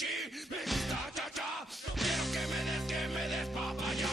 chichi, me gusta cha cha, quiero que me des, que me des papaya.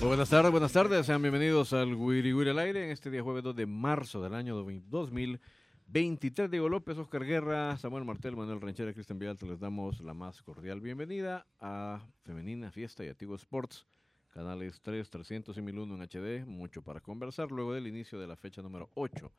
Muy buenas tardes, buenas tardes. Sean bienvenidos al Wiri Wiri al aire en este día jueves 2 de marzo del año 2023. Diego López, Oscar Guerra, Samuel Martel, Manuel Ranchera, Cristian Villalta. Les damos la más cordial bienvenida a Femenina Fiesta y a Tigo Sports, canales 3, 300 y 1001 en HD. Mucho para conversar luego del inicio de la fecha número 8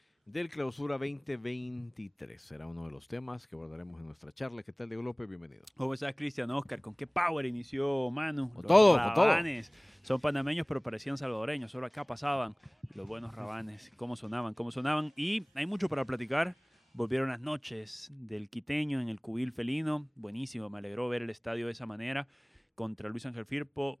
del Clausura 2023. Será uno de los temas que abordaremos en nuestra charla. ¿Qué tal, Diego López? Bienvenido. ¿Cómo estás, Cristian Oscar? ¿Con qué power inició Manu? Con Los todo, con todo. rabanes Son panameños, pero parecían salvadoreños. Solo acá pasaban los buenos rabanes. ¿Cómo sonaban? ¿Cómo sonaban? Y hay mucho para platicar. Volvieron las noches del quiteño en el cubil felino. Buenísimo, me alegró ver el estadio de esa manera. Contra Luis Ángel Firpo,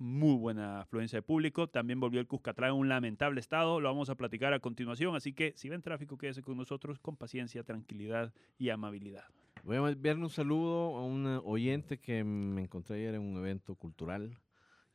muy buena afluencia de público. También volvió el Cuscatlán en un lamentable estado. Lo vamos a platicar a continuación. Así que si ven tráfico, quédese con nosotros con paciencia, tranquilidad y amabilidad. Voy a enviarle un saludo a un oyente que me encontré ayer en un evento cultural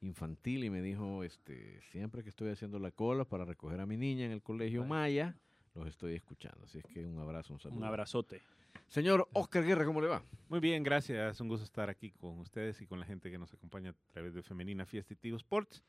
infantil y me dijo, este, siempre que estoy haciendo la cola para recoger a mi niña en el colegio. Maya, los estoy escuchando. Así es que un abrazo, un saludo. Un abrazote. Señor Oscar Guerra, ¿cómo le va? Muy bien, gracias. Un gusto estar aquí con ustedes y con la gente que nos acompaña a través de Femenina Fiesta y Sports.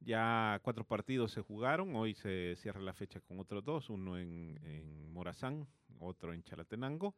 Ya cuatro partidos se jugaron. Hoy se cierra la fecha con otros dos, uno en, Morazán, otro en Chalatenango.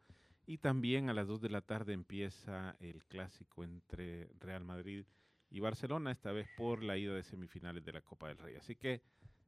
Y también a las dos de la tarde empieza el clásico entre Real Madrid y Barcelona, esta vez por la ida de semifinales de la Copa del Rey. Así que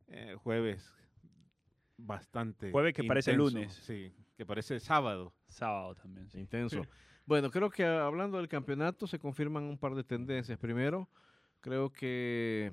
eh, jueves bastante. Jueves que parece intenso. lunes. Sí, que parece sábado. Sábado también. sí. Intenso. Bueno, creo que ah, hablando del campeonato se confirman un par de tendencias. Primero, creo que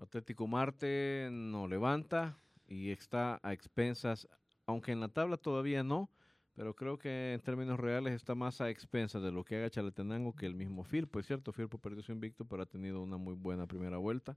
Atlético Marte no levanta y está a expensas, aunque en la tabla todavía no, pero creo que en términos reales está más a expensas de lo que haga Chalatenango que el mismo Firpo. Es cierto, Firpo perdió su invicto, pero ha tenido una muy buena primera vuelta.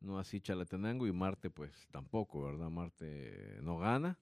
No así Chalatenango y Marte pues tampoco, ¿verdad? Marte no gana.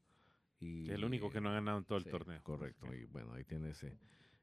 Y, El único que no ha ganado en todo el Sí, torneo. Correcto, y bueno, ahí tiene ese,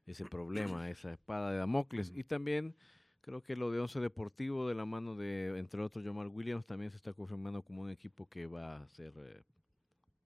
ese problema, esa espada de Damocles. Y también creo que lo de Once Deportivo, de la mano de, entre otros, Jamal Williams, también se está confirmando como un equipo que va a ser, eh,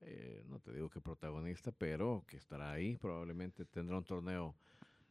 eh, no te digo que protagonista, pero que estará ahí. Probablemente tendrá un torneo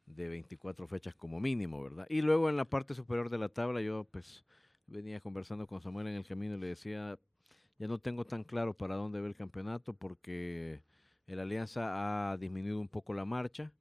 de 24 fechas como mínimo, ¿verdad? Y luego en la parte superior de la tabla, yo pues venía conversando con Samuel en el camino y le decía, ya no tengo tan claro para dónde va el campeonato porque el Alianza ha disminuido un poco la marcha.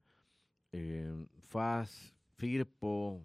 Eh, FAS, Firpo,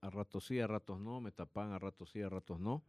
a ratos sí, a ratos no. Metapan, a ratos sí, a ratos no.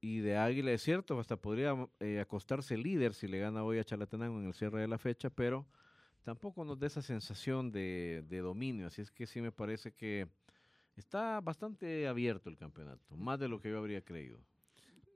Y de Águila es cierto, hasta podría eh, acostarse líder si le gana hoy a Chalatenango en el cierre de la fecha, pero tampoco nos da esa sensación de, de dominio. Así es que sí me parece que está bastante abierto el campeonato, más de lo que yo habría creído.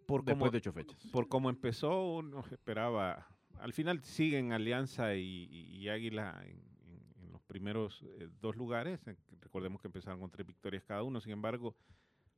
Por Después de ocho fechas. por cómo empezó, uno esperaba. Al final siguen Alianza y, Águila en, en- en los primeros eh, dos lugares. Recordemos que empezaron con tres victorias cada uno. Sin embargo,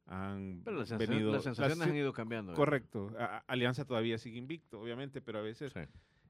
han Pero las, venido. las sensaciones las- han ido cambiando. ¿eh? Correcto. A- Alianza todavía sigue invicto, obviamente, pero a veces Sí.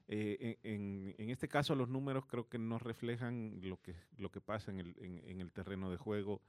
eh, en, en- en este caso los números creo que no reflejan lo que, lo que pasa en el, en- en el terreno de juego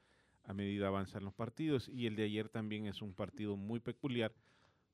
a medida avanzan los partidos. Y el de ayer también es un partido muy peculiar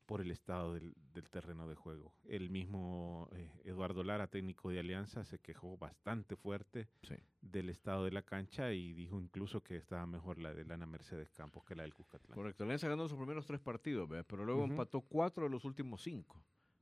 por el estado del, del terreno de juego. El mismo eh, Eduardo Lara, técnico de Alianza, se quejó bastante fuerte Sí. del estado de la cancha y dijo incluso que estaba mejor la de Lana Mercedes Campos que la del Cuscatlán. Correcto. Alianza ganó sus primeros tres partidos, pero luego empató cuatro de los últimos cinco.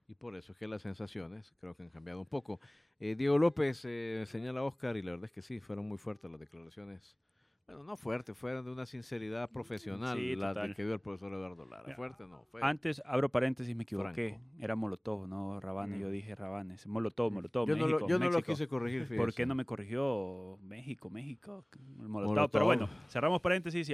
Y por eso es que las sensaciones creo que han cambiado un poco. Eh, Diego López eh, señala a Oscar y la verdad es que sí, fueron muy fuertes las declaraciones Bueno, no fuerte, fue de una sinceridad profesional Sí, la total. que dio el profesor Eduardo Lara. Mira, fuerte no, fue Antes, abro paréntesis, me equivoqué. Franco. Era Molotov, no Rabanes. Yo Mm. dije Rabanes. Molotov, Molotov, yo no, México, lo, yo no lo México. quise corregir, ¿Por qué fíjese. no me corrigió México, México? Molotov. Molotov. Pero bueno, cerramos paréntesis y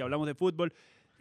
hablamos de fútbol.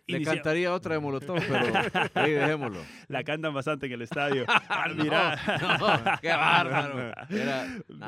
Le Inicia- cantaría otra de Molotov, pero ahí dejémoslo. La cantan bastante en el estadio. Ah, No, mira. no, qué bárbaro. Mira, no, no,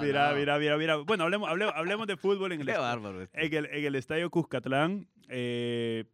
mira, no. mira, mira, mira. Bueno, hablemos, hablemos, hablemos de fútbol en el, Qué bárbaro. este. en el, en el estadio Cuscatlán. eh,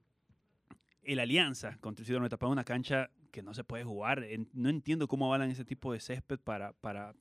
el Alianza contra el Isidro Metapán, una cancha que no se puede jugar. No entiendo cómo avalan ese tipo de césped para, para,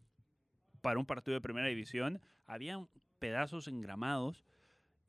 para un partido de primera división. Habían pedazos engramados,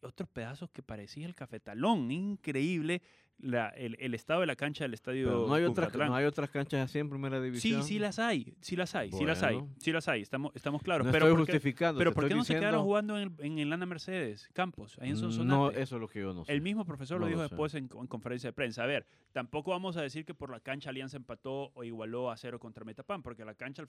otros pedazos que parecía el cafetalón. Increíble la- el, el estado de la cancha del estadio Pero no hay, otras, no hay otras canchas así en primera Sí, división. sí las hay, sí las hay, sí las hay, sí las hay, estamos, estamos claros. No pero estoy ¿por qué, justificando. pero ¿por qué no se quedaron jugando en el, en el Ana Mercedes Campos, ahí en Sonsonate? No, eso es lo que yo no sé. El mismo profesor No lo dijo después en, en conferencia de prensa. A ver, tampoco vamos a decir que por la cancha Alianza empató o igualó a cero contra Metapan, porque la cancha al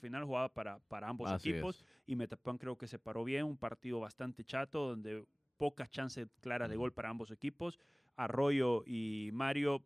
final jugaba para, para ambos Así equipos es. y Metapan creo que se paró bien, un partido bastante chato donde pocas chances claras de gol para ambos equipos. Arroyo y Mario,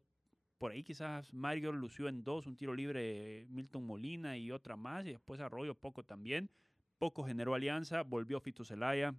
por ahí quizás Mario lució en dos, un tiro libre Milton Molina y otra más, y después Arroyo poco también. Poco generó Alianza, volvió Fito Celaya,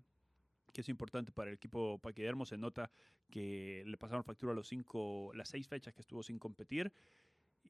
que es importante para el equipo paquidermo. Se nota que le pasaron factura a los cinco, las seis fechas que estuvo sin competir.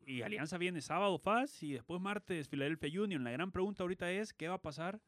Y Alianza viene sábado FAS y después martes Philadelphia Union. La gran pregunta ahorita es, ¿qué va a pasar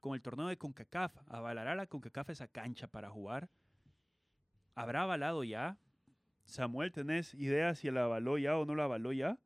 con el torneo de CONCACAF? ¿Avalará la CONCACAF esa cancha para jugar? ¿Habrá avalado ya? Samuel, ¿tenés idea si la avaló ya o no la avaló ya?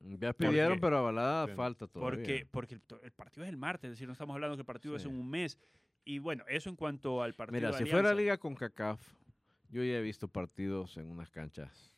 Ya pidieron, pero avalada Sí. falta todavía. Porque, porque el, partido es el martes, es decir, no estamos hablando que el partido es en un mes. Y bueno, eso en cuanto al partido Mira, de si fuera Alianza. liga con CACAF, yo ya he visto partidos en unas canchas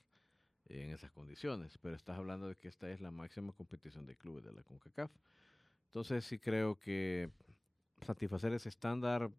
en esas condiciones, pero estás hablando de que esta es la máxima competición de clubes de la CONCACAF. Entonces sí creo que satisfacer ese estándar,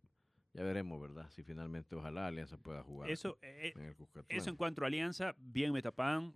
ya veremos, ¿verdad? Si finalmente ojalá Alianza pueda jugar Eso, eh, en el. Eso en cuanto a Alianza, bien Metapan,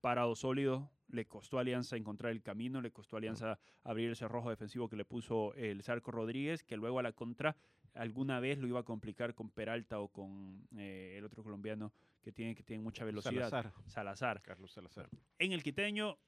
parado sólido, le costó a Alianza encontrar el camino, le costó a Alianza abrir el cerrojo defensivo que le puso el Zarco Rodríguez, que luego a la contra alguna vez lo iba a complicar con Peralta o con eh, el otro colombiano que tiene, que tiene mucha velocidad, Salazar, Salazar. Carlos Salazar. En el quiteño,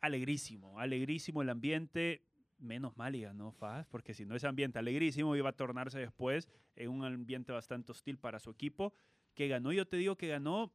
alegrísimo, alegrísimo el ambiente. Menos mal y ganó FAS, porque si no ese ambiente alegrísimo iba a tornarse después en un ambiente bastante hostil para su equipo. Que ganó, yo te digo que ganó,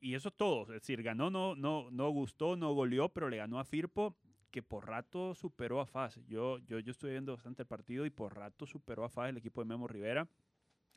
y eso todo, es decir, ganó, no, no, no gustó, no goleó, pero le ganó a Firpo, que por rato superó a FAS. Yo, yo, yo estuve viendo bastante el partido y por rato superó a FAS el equipo de Memo Rivera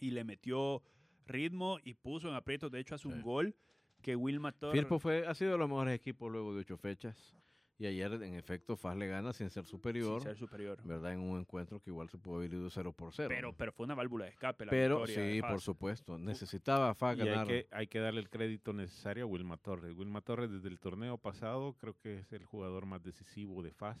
y le metió ritmo y puso en aprietos. De hecho, hace un Sí. gol que Wilma Torres. Firpo fue, ha sido de los mejores equipos luego de ocho fechas. Y ayer, en efecto, FAS le gana sin ser superior, ser superior. ¿verdad? En un encuentro que igual se pudo haber ido 0 por 0. Pero, pero fue una válvula de escape la Pero victoria de sí, por Faz. supuesto. Necesitaba FAS Y hay ganar. que, hay que darle el crédito necesario a Wilma Torres. Wilma Torres desde el torneo pasado creo que es el jugador más decisivo de FAS,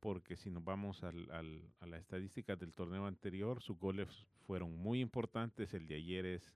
porque si nos vamos al, al- a la estadística del torneo anterior, sus goles fueron muy importantes. El de ayer es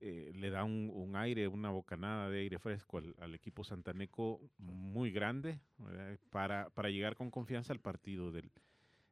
eh, le da un, un aire, una bocanada de aire fresco al, al equipo santaneco muy grande ¿verdad? para, para llegar con confianza al partido del,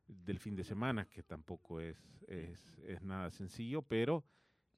del fin de semana, que tampoco es, es, es nada sencillo, pero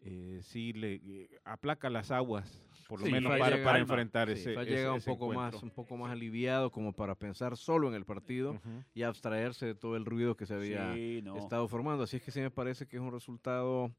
eh, sí le eh, aplaca las aguas, por lo Sí, menos para, llega- para enfrentar Sí, ese, FAS ese- llega un ese poco más, un poco más aliviado como para pensar solo en el partido y abstraerse de todo el ruido que se había Sí, no. estado formando. Así es que sí me parece que es un resultado,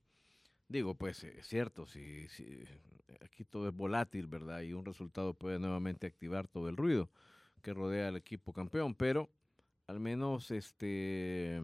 digo, pues es cierto, si, si aquí todo es volátil, ¿verdad? Y un resultado puede nuevamente activar todo el ruido que rodea al equipo campeón, pero al menos este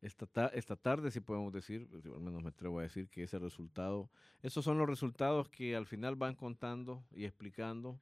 esta, ta- esta tarde sí podemos decir, pues, al menos me atrevo a decir que ese resultado, esos son los resultados que al final van contando y explicando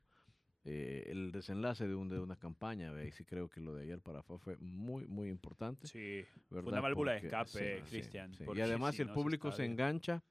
eh, el desenlace de, un, de una campaña. ¿ve? Y sí creo que lo de ayer para FA fue muy, muy importante. Sí, ¿verdad? una válvula de escape, sí, Cristian, sí. Y además, si el no, público se engancha,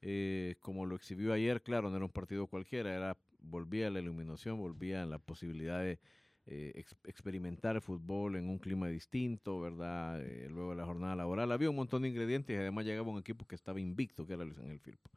eh, como lo exhibió ayer, claro, no era un partido cualquiera, era volvía la iluminación, volvía la posibilidad de eh, ex- experimentar el fútbol en un clima distinto, ¿verdad? Eh, luego de la jornada laboral. Había un montón de ingredientes y además llegaba un equipo que estaba invicto, que era Luis Ángel Firpo.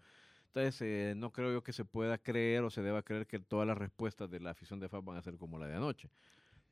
Entonces, eh, no creo yo que se pueda creer o se deba creer que todas las respuestas de la afición de FAS van a ser como la de anoche.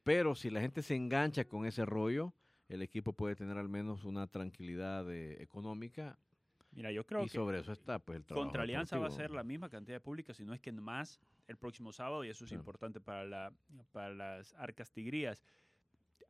Pero si la gente se engancha con ese rollo, el equipo puede tener al menos una tranquilidad eh, económica Mira, yo creo y que sobre eso está pues el trabajo contra Alianza va a ser la misma cantidad de público, si no es que más el próximo sábado, y eso es importante para, la, para las arcas tigrías.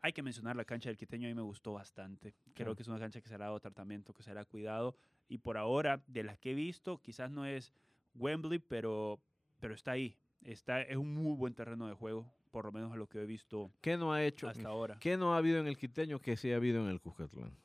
Hay que mencionar la cancha del Quiteño, a mí me gustó bastante. Creo que es una cancha que será dado tratamiento, que será cuidado. Y por ahora, de las que he visto, quizás no es Wembley, pero, pero está ahí. Está, es un muy buen terreno de juego, por lo menos a lo que he visto ¿Qué no ha hecho? hasta ahora. ¿Qué no ha habido en el Quiteño que sí ha habido en el Cuscatlán?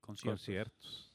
Conciertos. conciertos.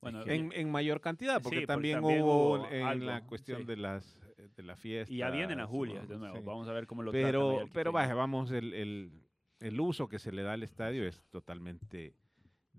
Bueno, En, en mayor cantidad, porque Sí, porque también, hubo, hubo en algo, la cuestión sí. de las de la fiesta. y ya vienen las Julias de nuevo. sí. Vamos a ver cómo lo Pero, pero vaya, vamos, el, el, el uso que se le da al estadio es totalmente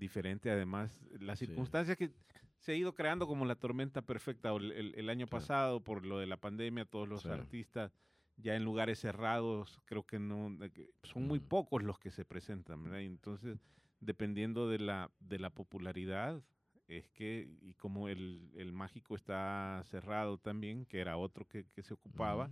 diferente. Además, las Sí. circunstancias que se ha ido creando como la tormenta perfecta el, el- el año pasado por lo de la pandemia, todos los Sí. artistas ya en lugares cerrados, creo que no son muy pocos los que se presentan, ¿verdad? Y entonces, dependiendo de la, de la popularidad, es que, y como el, el mágico está cerrado también, que era otro que, que se ocupaba.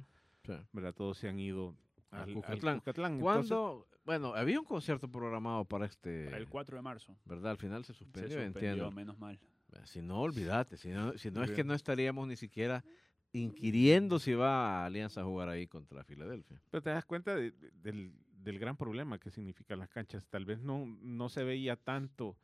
¿verdad? Todos se han ido Al al, al Cuscatlán. Cuscatlán. Entonces, ¿Cuándo? Bueno, había un concierto programado para este, Para el 4 de marzo. ¿verdad? Al final se Se suspendió, suspendió, entiendo. menos mal. Si no, olvídate. Si no, si no es que no estaríamos ni siquiera inquiriendo si va a Alianza a jugar ahí contra Filadelfia. Pero te das cuenta de- de- del, del gran problema que significan las canchas. Tal vez no, no se veía tanto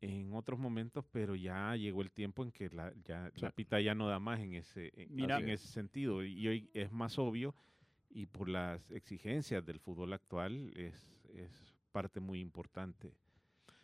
en otros momentos, pero ya llegó el tiempo en que la, ya, la Sí. pita ya no da más en ese, en, Mira- en ese sentido. Y hoy es más obvio y por las exigencias del fútbol actual es, es parte muy importante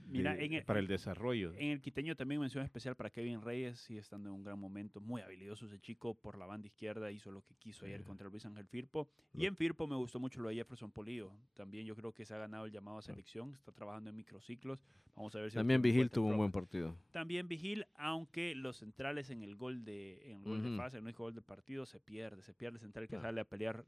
Mira, de- en el, para el desarrollo. en el quiteño también mención especial para Kevin Reyes, sigue estando en un gran momento, muy habilidoso ese chico por la banda izquierda, hizo lo que quiso ayer Sí. contra Luis Ángel Firpo. Y en Firpo me gustó mucho lo de Jefferson Polillo. También yo creo que se ha ganado el llamado a selección, está trabajando en microciclos. Vamos a ver si También Vigil tuvo un buen partido. También Vigil, aunque los centrales en el gol de en el gol de fase, el único gol del partido, se pierde. Se pierde el central que Claro. sale a pelear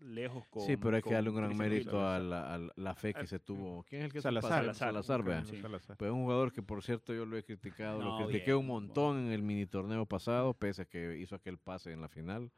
lejos con. sí, pero hay que darle un gran mérito a la, a la fe que se tuvo. ¿Quién es el que se Salazar. pasa? Salazar, Salazar, Pues un jugador que, por cierto, yo lo he criticado, No, lo critiqué bien, un montón en el mini torneo pasado, pese a que hizo aquel pase en la final.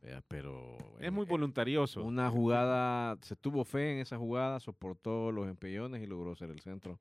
Vea, pero Es bueno, muy eh, voluntarioso. Una jugada, se tuvo fe en esa jugada, soportó los empellones y logró ser el centro.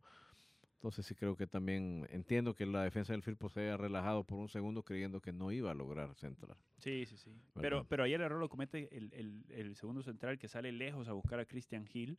Entonces sí creo que también entiendo que la defensa del Firpo se haya relajado por un segundo creyendo que no iba a lograr centrar. Sí, sí, sí. ¿Verdad? Pero, pero ayer el error lo comete el, el- el segundo central que sale lejos a buscar a Christian Hill,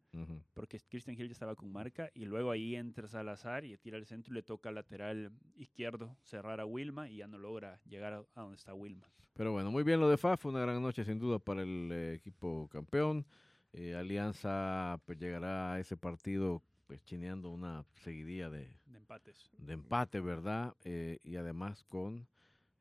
porque Christian Hill ya estaba con marca, y luego ahí entra Salazar y tira al centro y le toca al lateral izquierdo cerrar a Wilma y ya no logra llegar a, a donde está Wilma. Pero bueno, muy bien lo de FA, fue una gran noche sin duda para el eh, equipo campeón. Eh, Alianza pues, llegará a ese partido pues chineando una seguidilla de, De empates. de empate, ¿verdad? Eh, y además con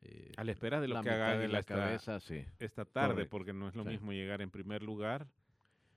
eh, A la espera de lo la que mitad haga de la esta- cabeza, sí. esta tarde, Correcto. porque no es lo Sí. mismo llegar en primer lugar.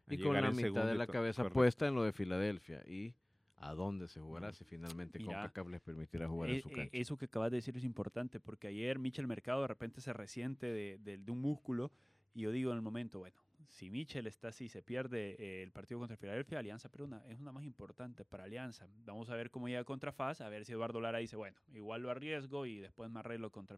Y con la en mitad segundo de la to- cabeza correcto. puesta en lo de Filadelfia y a dónde se jugará si finalmente CONCACAF les permitirá jugar en Eh, su eh, cancha. eso que acabas de decir es importante porque ayer Michel Mercado de repente se resiente de, de- de un músculo y yo digo en el momento, bueno, si Michel está así, se pierde eh, el partido contra Filadelfia, Alianza pero una, es una más importante para Alianza. Vamos a ver cómo llega contra FAS, a ver si Eduardo Lara dice, bueno, igual lo arriesgo y después me arreglo contra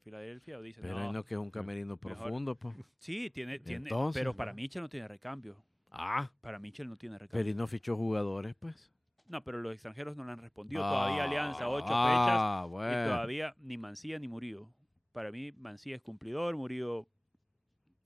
Filadelfia o dice, Pero no, no que es un camerino mejor. profundo, pues. sí, tiene, tiene Entonces, pero para no. Michel no tiene recambio. Ah, Para Michel no tiene recambio. pero y no fichó jugadores, pues. no, pero los extranjeros no le han respondido todavía Alianza, ocho fechas. ah, Y bueno. todavía ni Mancilla ni Murillo. Para mí, Mancilla es cumplidor, Murillo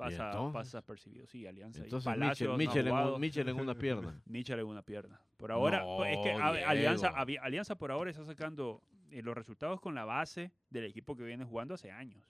pasa, pasa percibido. Sí, Alianza. y Entonces Palacios Michel, no ha Michel, en una pierna. Michel en una pierna. Por ahora, No, pues, es que Alianza, Alianza por ahora está sacando eh, los resultados con la base del equipo que viene jugando hace años.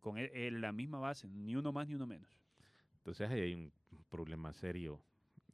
Con e- eh, la misma base, ni uno más ni uno menos. Entonces ahí hay un problema serio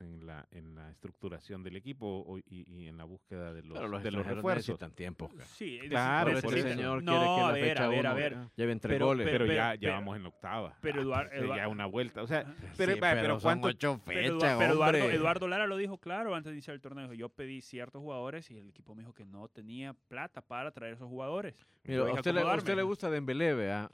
en la, en la estructuración del equipo o- y, y en la búsqueda de los, Pero los, de los refuerzos. necesitan tiempo. Sí, Claro, Pero por este eso. señor no, quiere que en a la ver, fecha a ver, a uno ver. lleven tres Pero- goles. Pero, pero- ya, pero- ya vamos en la octava. pero Ah, Eduard- ya una vuelta. O sea, pero, Sí, pero son ¿cuánto? ocho Pero, fechas, pero Eduardo. Eduardo Lara lo dijo claro antes de iniciar el torneo. dijo, Yo pedí ciertos jugadores y el equipo me dijo que no tenía plata para traer esos jugadores. Mira, a usted, le, a usted le gusta Dembélé, vea.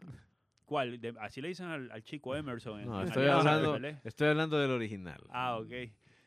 ¿Cuál? De- así le dicen al, al chico Emerson. en- No, en estoy hablando, Dembélé. estoy hablando del original. Ah, ok.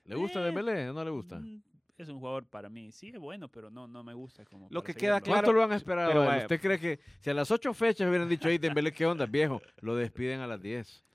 ¿Le gusta Eh, Dembélé o no le gusta? Mm, Es un jugador para mí. Sí, es bueno, pero no, no me gusta. Como Lo que queda claro- ¿Cuánto lo han esperado? pero vaya- ¿Usted cree que si a las ocho fechas hubieran dicho, hey, Dembélé, ¿qué onda, viejo? Lo despiden a las 10.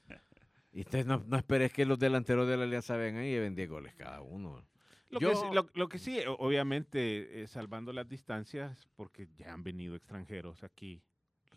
Y usted no, no esperes que los delanteros de la Alianza vengan y lleven 10 goles cada uno. Lo, Yo- que, sí- lo, lo que sí, o- obviamente, eh, salvando las distancias, porque ya han venido extranjeros aquí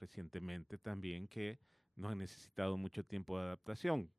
recientemente también que no han necesitado mucho tiempo de adaptación.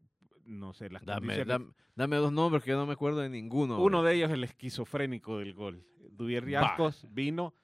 No sé, las Dame, condiciones- dame, dame dos nombres que yo no me acuerdo de ninguno. Uno ahorita. de ellos, el esquizofrénico del gol. Duvier. Riascos vino.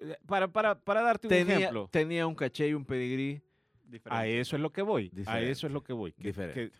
eh, Para, para, para darte un tenía, ejemplo, tenía un caché y un pedigrí. a Diferente. eso es lo que voy. A Diferente. eso es lo que voy. que- que Diferente.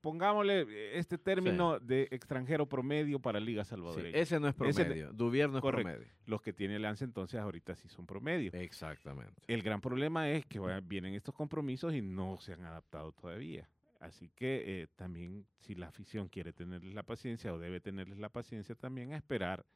Pongámosle eh, este término de extranjero promedio para Liga Sí, Salvadoreña. ese no es promedio. Duvier no es Correcto. promedio. Los que tiene Lance entonces ahorita sí son promedio. Exactamente. El gran problema es que vienen estos compromisos y no se han adaptado todavía. Así que eh, también si la afición quiere tenerles la paciencia o debe tenerles la paciencia también a esperar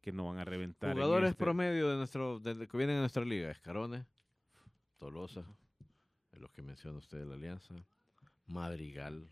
que no van a reventar. en Jugadores este- promedio de nuestro, de- que vienen a nuestra liga. Escarones, Tolosa, de los que menciona usted de la Alianza, Madrigal.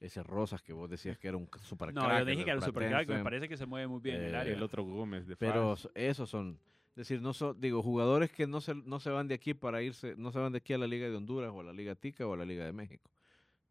Ese Rosas que vos decías que era un super No, yo dije que era super crack, me parece que se mueve muy bien en el Eh, área. El otro Gómez de Pero esos son, es decir, no son, digo, jugadores que no se, no se van de aquí para irse, no se van de aquí a la Liga de Honduras o a la Liga Tica o a la Liga de México,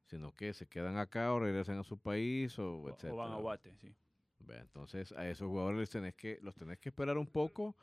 sino que se quedan acá o regresan a su país o, O- etcétera. o van a Guate, sí. Entonces a esos jugadores les tenés que, los tenés que esperar un poco.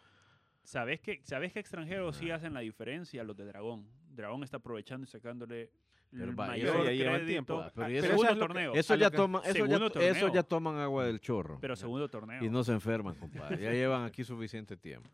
¿Sabes que, ¿Sabes que extranjeros sí hacen la diferencia? Los de Dragón. Dragón está aprovechando y sacándole Pero mayor eso ya tiempo. Ah, pero Ah, eso- segundo es torneo. Eso ya toman, eso ya, segundo to- eso ya torneo. toman agua del chorro. Pero segundo torneo. y no se enferman, compadre. Ya llevan aquí suficiente tiempo.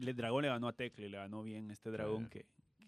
El dragón le ganó a Tecle, le ganó bien este dragón Sí. que,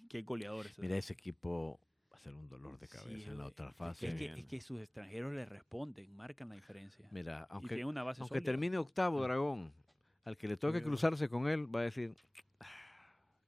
que goleadores. Mira, ese equipo va a ser un dolor de cabeza Sí, en la otra Es fase. que, es que sus extranjeros le responden, marcan la diferencia. Mira, aunque, aunque sólida. termine octavo Dragón, al que le toque cruzarse con él, va a decir, "Ah,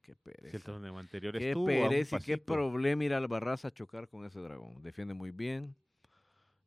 qué Si pereza. el torneo anterior Qué estuvo pereza y qué problema ir al Barraza a chocar con ese dragón. Defiende muy bien.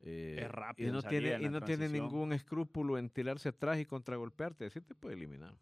eh, Es rápido y no tiene, en y no tiene ningún escrúpulo en tirarse atrás y contragolpearte. Así te puede eliminar.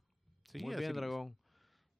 Sí, muy bien, dragón.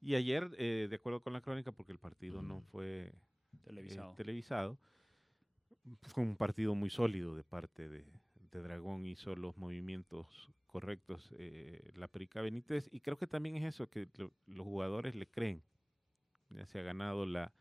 Y ayer, eh, de acuerdo con la crónica, porque el partido no fue eh, televisado. televisado, fue un partido muy sólido de parte de, Dragón, hizo los movimientos correctos eh, la Perica Benítez y creo que también es eso, que lo- los jugadores le creen, ya se ha ganado la,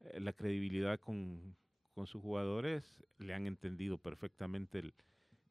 eh, la credibilidad con, con sus jugadores, le han entendido perfectamente el,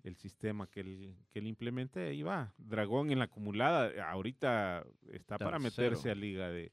el sistema que él, que él implementa y va. Dragón en la acumulada, ahorita está para meterse a liga de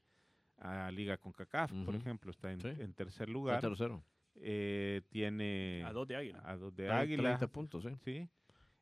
a liga con CACAF, por ejemplo, está en, Sí. en tercer Está lugar. tercero. Eh, tiene A dos de águila. a dos de Águila. 30 puntos, sí. Sí.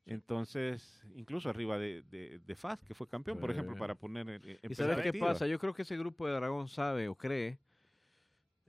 Entonces, incluso arriba de, de, de FAS, que fue campeón, por ejemplo, para poner en, en ¿Y sabes qué pasa? Yo creo que ese grupo de Dragón sabe o cree,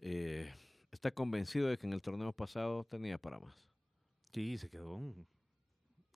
eh, está convencido de que en el torneo pasado tenía para más. Sí, se quedó un-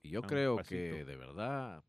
Y yo creo pasito. que de verdad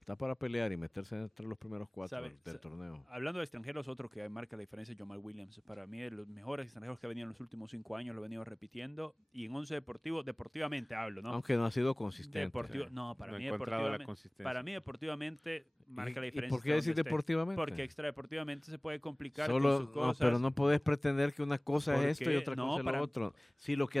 está para pelear y meterse entre los primeros cuatro ¿Sabe- del, torneo. Hablando de extranjeros, otro que marca la diferencia es Jamal Williams. Para mí, de los mejores extranjeros que ha venido en los últimos cinco años, lo he venido repitiendo. Y en once deportivo, deportivamente hablo, ¿no? Aunque no ha sido consistente. Deportivo, no, para no mí deportivamente, para mí deportivamente marca la ¿Y- diferencia. ¿Y por qué decir deportivamente? Porque extradeportivamente se puede complicar Solo, con sus no, cosas. pero no puedes pretender que una cosa es esto y otra no, cosa es lo otro. Si lo que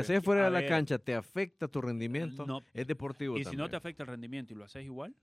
haces fuera de la ver, cancha te afecta tu rendimiento, no, es deportivo y si no te afecta el rendimiento y lo haces igual,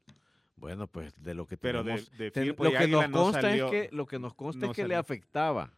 Bueno, pues de lo que Pero de, tenemos... de ten- Firpo lo y que nos no consta salió- es que lo que nos consta no es que le afectaba.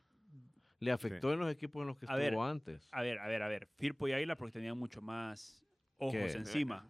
Le afectó en los equipos en los que A ver, estuvo antes. a ver, a ver, a ver. Firpo y Águila porque tenían mucho más ojos ¿Qué? encima.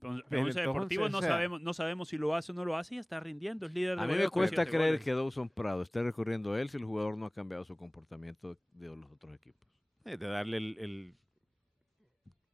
Pero Deportivo no o sea- sabemos, no sabemos si lo hace o no lo hace y está rindiendo. Es líder de A mí me cuesta creer goles. que Dawson Prado esté recurriendo a él si el jugador no ha cambiado su comportamiento de los otros equipos. eh, de darle el, el,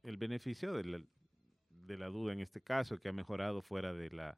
el beneficio de la, de la duda en este caso, que ha mejorado fuera de la,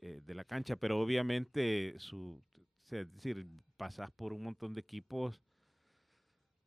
eh, de la cancha, pero obviamente su, o sea, es decir, pasas por un montón de equipos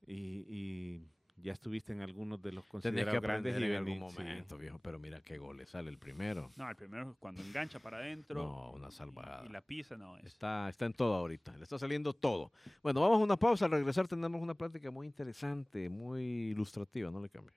y, y ya estuviste en algunos de los considerados grandes y en algún sí. momento, viejo, pero mira qué goles sale el primero. No, el primero es cuando engancha para adentro. No, una y- salvada. Y, la pisa, no. Es, Está, está en todo ahorita, le está saliendo todo. Bueno, vamos a una pausa, al regresar tenemos una plática muy interesante, muy ilustrativa, no le cambie.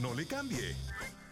No le cambie.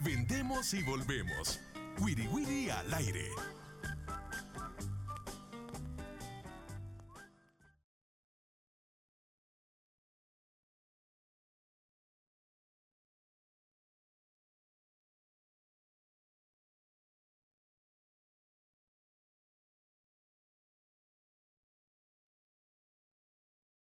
Vendemos y volvemos. Wiri Wiri al aire.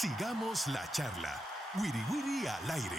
Sigamos la charla. Wiri Wiri al aire.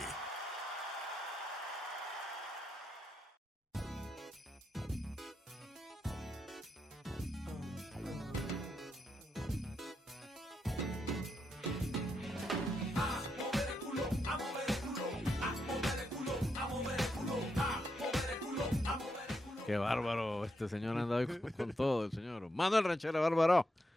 Qué bárbaro, este señor anda hoy con, todo, el señor. Manuel Ranchera, bárbaro.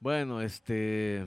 Bueno, este...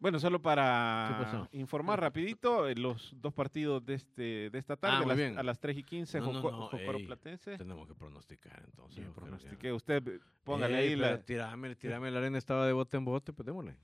Bueno, solo ¿Qué para informar rapidito, eh, los dos partidos de este de esta tarde, Ah, a, las, bien. a las 3 y 15, No, no, Joco- no, Jocoro ey, Platense. Tenemos que pronosticar entonces. Ya. pronostiqué. Usted, eh, póngale Ey, ahí la... Tirame, tirame, la arena estaba de bote en bote, pues démosle.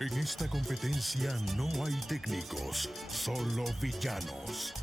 En esta competencia no hay técnicos, solo villanos.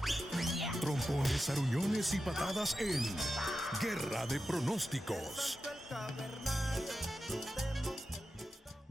Trompones, aruñones y patadas en Guerra de Pronósticos.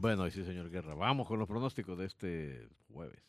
Bueno, y sí, señor Guerra. Vamos con los pronósticos de este jueves.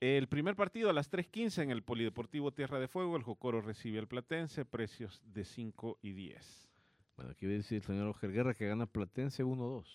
El primer partido a las 3.15 en el Polideportivo Tierra de Fuego, el Jocoro recibe al Platense, precios de 5 y 10. Bueno, aquí dice el señor Oscar Guerra que gana Platense 1-2.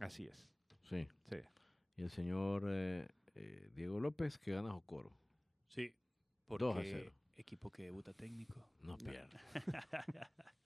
Así es. Sí. Sí. Y el señor eh, eh, Diego López que gana Jocoro. Sí, Dos a porque cero. equipo que debuta técnico. No pierde.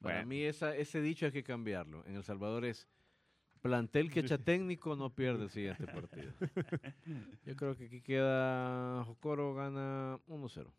Bueno. Para mí esa, ese dicho hay que cambiarlo. En El Salvador es plantel que echa técnico no pierde el siguiente partido. Yo creo que aquí queda Jocoro gana 1-0.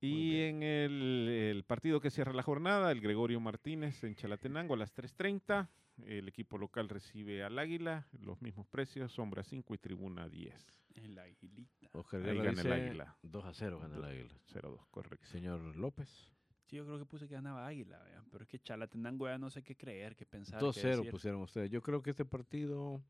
Y en el, el partido que cierra la jornada, el Gregorio Martínez en Chalatenango a las 3.30. El equipo local recibe al Águila, los mismos precios, sombra 5 y tribuna 10. El aguilita. Oscar Ahí gana el dice Águila. 2 a 0 gana el Águila. 0-2, correcto. Señor López, Sí, yo creo que puse que ganaba Águila, vean, pero es que Chalatenango ya no sé qué creer, qué pensar. qué 2 0 decir. pusieron ustedes. Yo creo que este partido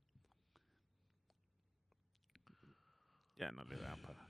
Ya no le da para...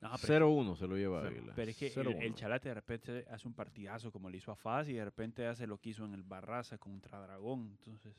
No, pero, 0 1 se lo lleva Cero. Águila. pero es que el, 0-1. el Chalate de repente hace un partidazo como le hizo a Faz y de repente hace lo que hizo en el Barraza contra Dragón. Entonces,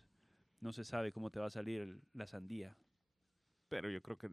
no se sabe cómo te va a salir el- la sandía. Pero yo creo que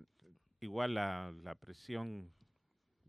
igual la, la presión,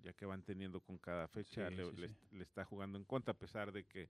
ya que van teniendo con cada fecha, Sí, le, sí, le sí. est- le está jugando en contra, a pesar de que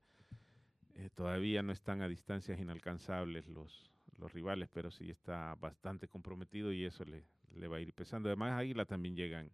eh, todavía no están a distancias inalcanzables los, los rivales, pero sí está bastante comprometido y eso le, le va a ir pesando. Además, Águila también llegan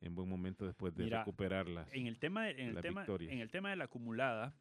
en buen momento después de Mira, recuperar las... En el tema, de- en el tema, victorias. en el tema de la acumulada,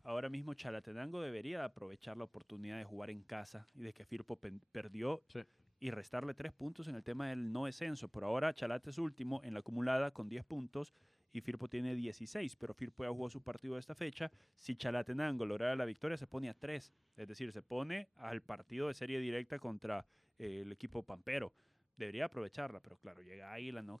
ahora mismo Chalatenango debería aprovechar la oportunidad de jugar en casa y de que Firpo perdió Sí. Y restarle tres puntos en el tema del no descenso. Por ahora Chalate es último en la acumulada con 10 puntos y Firpo tiene 16, pero Firpo ya jugó su partido de esta fecha. Si Chalatenango lograra la victoria, se pone a 3, es decir, se pone al partido de serie directa contra eh, el equipo Pampero. Debería aprovecharla, pero claro, llega Águila, ¿no?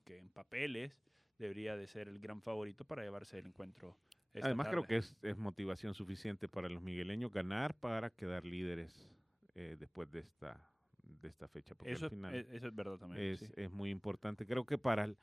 Que en papeles debería de ser el gran favorito para llevarse el encuentro. esta Además, creo que es, es motivación suficiente para los migueleños ganar para quedar líderes eh, después de esta, de esta fecha. Porque eso, al final es, eso es verdad también. es, sí. es muy importante. Creo que para el,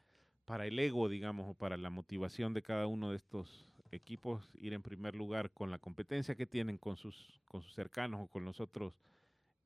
para el ego, digamos, o para la motivación de cada uno de estos equipos, ir en primer lugar con la competencia que tienen con sus, con sus cercanos o con los otros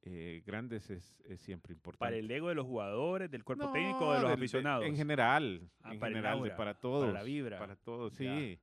eh, grandes es, es siempre importante. Para el ego de los jugadores, del cuerpo No, técnico, de los del- aficionados. en general, Ah, en para general, aura, para para todos. la vibra. Para todos, sí.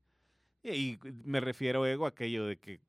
Y, y me refiero ego a aquello de que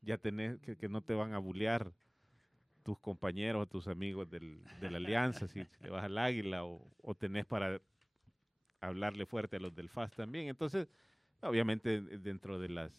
ya tenés, que, que no te van a bullear tus compañeros o tus amigos del, de la alianza, si, si le vas al águila, o, o tenés para hablarle fuerte a los del FAS también. Entonces, obviamente eh, dentro de las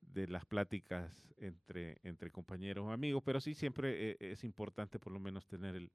de las pláticas entre, entre compañeros o amigos, pero sí siempre eh, es importante por lo menos tener el,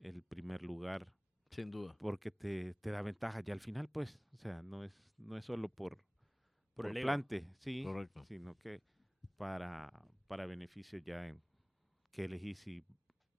el primer lugar Sin duda. porque te, te da ventaja ya al final, pues, o sea, no es, no es solo por, Por por el plante, sí, Correcto. sino que para, para beneficio ya en que elegís si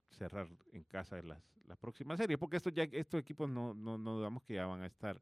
cerrar en casa las, las próximas series, porque esto ya, estos equipos no, no, no dudamos que ya van a estar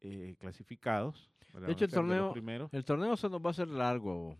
eh, clasificados. De hecho, el torneo-. El torneo se nos va a hacer largo.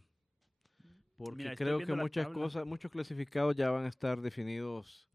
Porque Mira, creo que muchas tabla. cosas, muchos clasificados ya van a estar definidos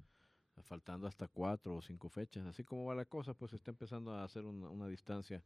faltando hasta cuatro o cinco fechas. Así como va la cosa, pues se está empezando a hacer una, una distancia,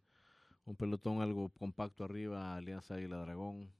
un pelotón algo compacto arriba, Alianza Águila Dragón,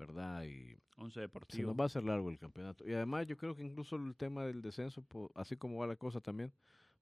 ¿verdad? Y 11 se Deportivo. nos va a hacer largo el campeonato. Y además yo creo que incluso el tema del descenso, así como va la cosa también,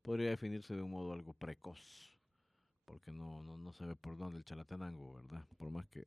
podría definirse de un modo algo precoz. Porque no, no, no se ve por dónde el Chalatenango, ¿verdad? Por más que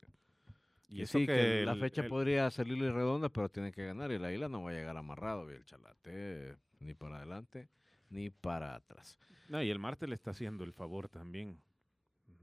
Y Que eso sí, que la el- fecha el- podría salirle redonda, pero tiene que ganar y el Águila no va a llegar amarrado, y el Chalate ni para adelante ni para atrás. No, y el Marte le está haciendo el favor también.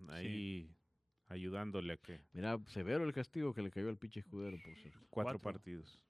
Ahí ayudándole a que Mira, severo el castigo que le cayó al pinche escudero, por cierto. cuatro, Cuatro. partidos.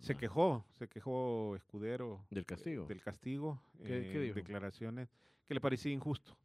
Se ¿verdad? quejó, se quejó Escudero Del castigo. del castigo ¿Qué- eh, qué dijo? declaraciones que le parecía injusto.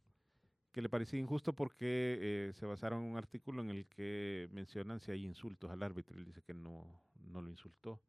Que le parecía injusto porque eh, se basaron en un artículo en el que mencionan si hay insultos al árbitro. Él dice que no, no lo insultó.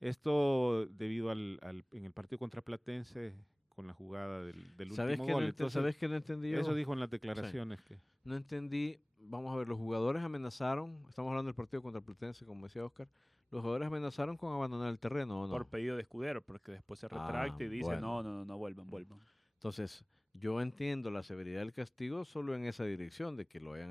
Esto debido al, al- en el partido contra Platense con la jugada del, del ¿Sabes último gol. no, Entonces, ¿Sabes qué no entendí yo? eso dijo en las declaraciones que No entendí, vamos a ver, los jugadores amenazaron, estamos hablando del partido contra Platense, como decía Oscar, los jugadores amenazaron con abandonar el terreno, ¿o no? Por pedido de escudero, porque después se Ah, retracta y dice, bueno. no, no, no, no vuelvan, vuelvan. Entonces, yo entiendo la severidad del castigo solo en esa dirección, de que lo hayan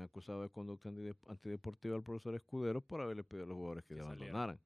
acusado de conducta antide- antideportiva al profesor Escudero por haberle pedido a los jugadores que, Que le abandonaran.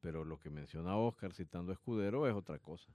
Pero lo que menciona Oscar citando a Escudero es otra cosa.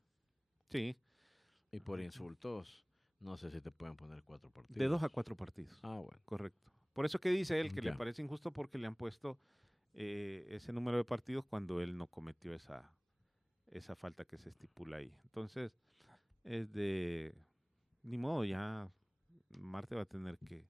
sí, Y por insultos, no sé si te pueden poner cuatro partidos. de dos a cuatro partidos. Ah, bueno. Correcto. Por eso que dice él que le parece injusto porque le han puesto eh, ese número de partidos cuando él no cometió esa, esa falta que se estipula ahí. Entonces, es de... Ni modo, ya Marte va a tener que,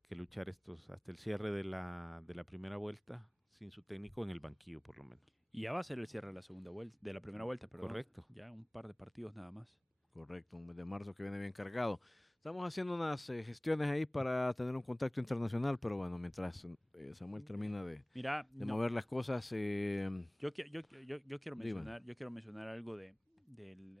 que luchar estos hasta el cierre de la, de la primera vuelta sin su técnico en el banquillo, por lo menos. Y ya va a ser el cierre de la segunda vuelta, de la primera vuelta, perdón. Correcto. Ya un par de partidos nada más. Correcto, un mes de marzo que viene bien cargado. Estamos haciendo unas eh, gestiones ahí para tener un contacto internacional, pero bueno, mientras eh, Samuel termina de, Mira, de no, mover las cosas, eh, yo, qui- yo, yo, yo quiero mencionar, yo quiero mencionar algo de, del,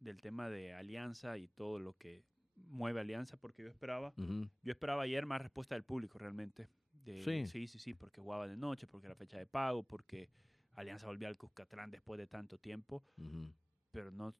del tema de Alianza y todo lo que mueve Alianza, porque yo esperaba, yo esperaba ayer más respuesta del público realmente. De, Sí. sí, sí, sí, porque jugaba de noche, porque era fecha de pago, porque Alianza volvió al Cuscatlán después de tanto tiempo, pero no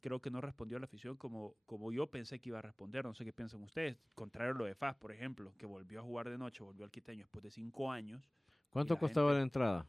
creo que no respondió a la afición como, como yo pensé que iba a responder. No sé qué piensan ustedes. Contrario a lo de Faz, por ejemplo, que volvió a jugar de noche, volvió al quiteño después de cinco años. ¿Cuánto la costaba gente- la entrada?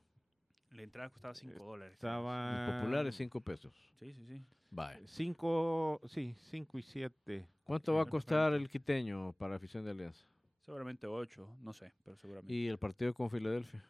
La entrada costaba cinco dólares. creo. Estaba... El popular es 5 pesos. Sí, sí, sí. Vale. Cinco, sí, cinco y siete. ¿Cuánto va a costar el quiteño para afición de Alianza? Seguramente ocho, no sé, pero seguramente. Y el partido con Filadelfia.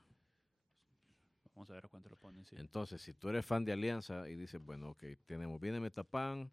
Vamos a ver a cuánto lo ponen. Sí. Entonces, si tú eres fan de Alianza y dices, bueno, ok, tenemos, viene Metapán,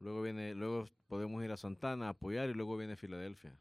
luego viene, luego podemos ir a Santana a apoyar y luego viene Filadelfia.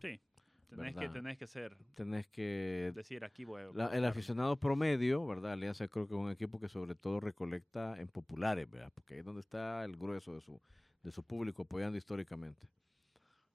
Sí. Tenés que, tenés que ser, Tenés que decir aquí voy a La- el aficionado promedio, ¿verdad? Alianza creo que es un equipo que sobre todo recolecta en populares, ¿verdad? Porque ahí es donde está el grueso de su, de su público apoyando históricamente.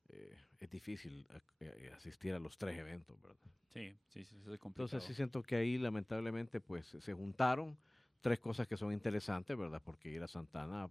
Eh, es difícil ac- eh, asistir a los tres eventos, ¿verdad? Sí, sí, sí, eso es complicado. Entonces sí siento que ahí lamentablemente pues se juntaron tres cosas que son interesantes, ¿verdad? Porque ir a Santana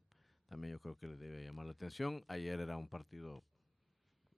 también yo creo que le debe llamar la atención. Ayer era un partido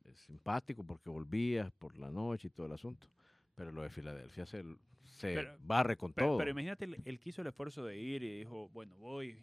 eh, simpático porque volvías por la noche y todo el asunto. Pero lo de Filadelfia se, se Pero- barre con Pero, todo. pero imagínate, él quiso el esfuerzo de ir y dijo, bueno, voy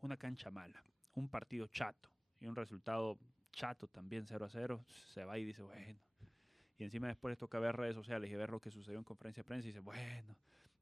una cancha mala, un partido chato y un resultado chato también 0 a 0, se va y dice, bueno. Y encima después le toca ver redes sociales y ver lo que sucedió en conferencia de prensa y dice, bueno,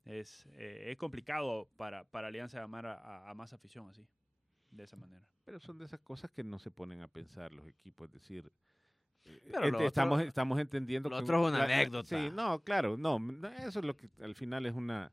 es, eh, es complicado para, para Alianza llamar a, a- a más afición así, de esa manera. Pero son de esas cosas que no se ponen a pensar los equipos, es decir, eh, Pero lo ent- estamos, otro- estamos entendiendo lo que otro es una la- anécdota. Sí, no, claro, no, eso es lo que al final es una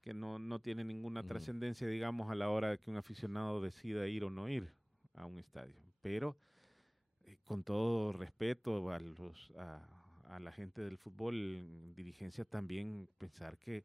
que no, no tiene ninguna Ujú. trascendencia, digamos, a la hora de que un aficionado decida ir o no ir a un estadio. Pero con todo respeto a, los, a, a la gente del fútbol, en dirigencia también pensar que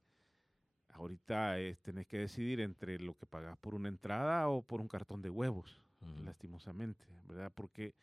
ahorita es, tenés que decidir entre lo que pagas por una entrada o por un cartón de huevos lastimosamente, ¿verdad? Porque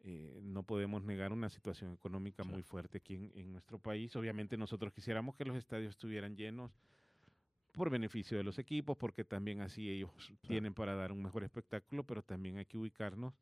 eh, no podemos negar una situación económica Sí. muy fuerte aquí en, en nuestro país. Obviamente nosotros quisiéramos que los estadios estuvieran llenos por beneficio de los equipos, porque también así ellos tienen para dar un mejor espectáculo, pero también hay que ubicarnos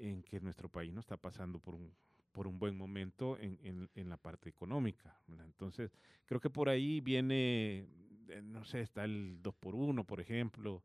en que nuestro país no está pasando por un, por un buen momento en, en- en la parte económica. ¿verdad? Entonces, creo que por ahí viene, eh, no sé, está el 2 por 1 por ejemplo.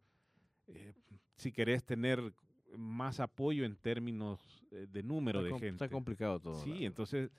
Eh, si querés tener más apoyo en términos eh, de número está, de gente. está complicado todo. Sí, entonces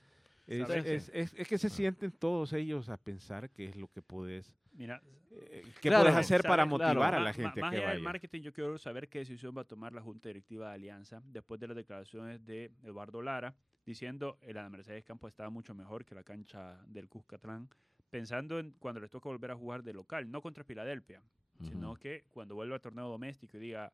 es- es- es que se Ah. sienten todos ellos a pensar qué es lo que podés Mira, Eh, ¿Qué Claro, puedes hacer para claro, motivar a la gente Más que allá del vaya? marketing, yo quiero saber qué decisión va a tomar la Junta Directiva de Alianza después de las declaraciones de Eduardo Lara diciendo el Ana Mercedes Campos estaba mucho mejor que la cancha del Cuscatlán, pensando en cuando les toca volver a jugar de local, no contra Filadelfia, sino que cuando vuelva al torneo doméstico y diga,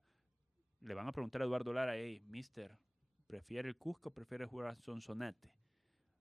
le van a preguntar a Eduardo Lara, hey, mister, ¿prefiere el Cusca o prefiere jugar a Sonsonate?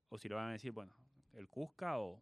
O si le van a decir, bueno, el Cusca o,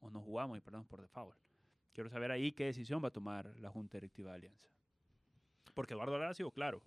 o no jugamos y perdemos por default. Quiero saber ahí qué decisión va a tomar la Junta Directiva de Alianza. Porque Eduardo Lara ha sido claro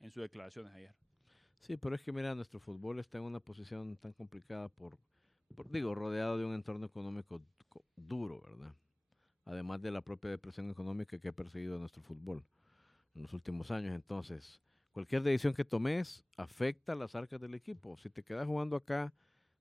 en sus declaraciones ayer. Sí, pero es que mira, nuestro fútbol está en una posición tan complicada por, digo, rodeado de un entorno económico co- duro, ¿verdad? Además de la propia depresión económica que ha perseguido a nuestro fútbol en los últimos años. Entonces, cualquier decisión que tomes afecta las arcas del equipo. Si te quedas jugando acá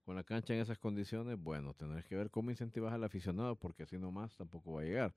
con la cancha en esas condiciones, bueno, tendrás que ver cómo incentivas al aficionado, porque así nomás tampoco va a llegar.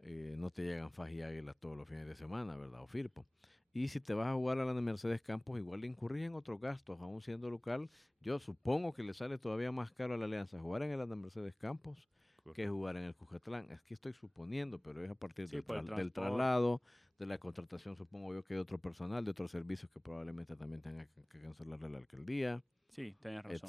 Eh, no te llegan Faj y Águila todos los fines de semana, ¿verdad? O Firpo. Y si te vas a jugar a la de Mercedes Campos, igual le incurrís en otros gastos, aún siendo local. Yo supongo que le sale todavía más caro a la Alianza jugar en el de Mercedes Campos que jugar en el Cujatlán. Aquí estoy suponiendo, pero es a partir Sí, del, tra- traslado, de la contratación, supongo yo que de otro personal, de otros servicios que probablemente también tenga que, cancelarle la alcaldía, Sí, tenés razón.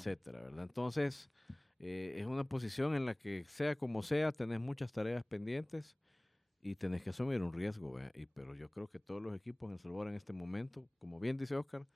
etcétera, ¿verdad? Entonces, eh, es una posición en la que sea como sea, tenés muchas tareas pendientes y tenés que asumir un riesgo, ¿vea? y pero yo creo que todos los equipos en Salvador en este momento, como bien dice Oscar,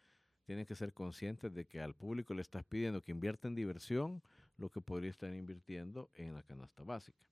tienen que ser conscientes de que al público le estás pidiendo que invierta en diversión lo que podría estar invirtiendo en la canasta básica.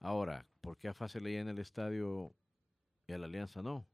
Ahora, ¿por qué a FASE le llena el estadio y a la Alianza no?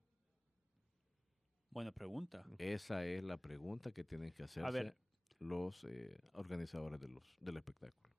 Buena pregunta. Esa es la pregunta que tienen que hacerse ver. los eh, organizadores de los, del espectáculo.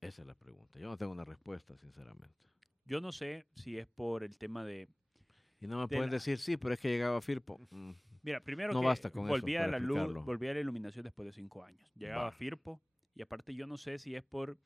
Esa es la pregunta. Yo no tengo una respuesta, sinceramente. Yo no sé si es por el tema de... Y no me De pueden la- decir, sí, pero es que llegaba Firpo. Mm, Mira, primero No que basta con eso volvía a para la luz, volvía a la iluminación después de cinco años. Llegaba Va. Firpo y aparte yo no sé si es por...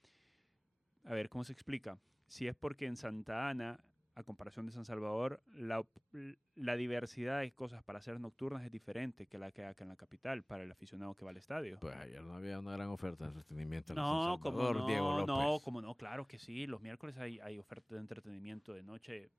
A ver, ¿cómo se explica? Si es porque en Santa Ana, a comparación de San Salvador, la, la diversidad de cosas para hacer nocturnas es diferente que la que hay acá en la capital para el aficionado que va al estadio. Pues ayer no había una gran oferta de entretenimiento en No, como Salvador, no, Diego López. no, como no, claro que sí. Los miércoles hay, hay ofertas de entretenimiento de noche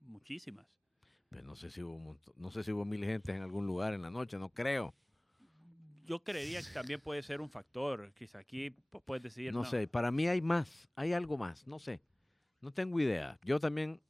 muchísimas. Pues no sé si hubo un montón- no sé si hubo mil gentes en algún lugar en la noche, no creo. Yo creería que también puede ser un factor. Quizá aquí pu- puedes decir. No, sé, para mí hay más, hay algo más, no sé. No tengo idea. Yo también,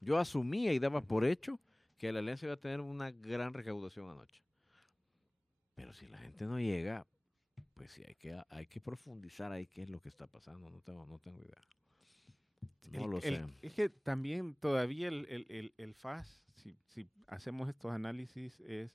yo asumía y daba por hecho que la Alianza iba a tener una gran recaudación anoche. Pero si la gente no llega, pues sí, hay que, hay que profundizar ahí qué es lo que está pasando. No tengo, no tengo idea. No El- lo el- sé. Es que también todavía el, el, el, el FAS, si, si hacemos estos análisis, es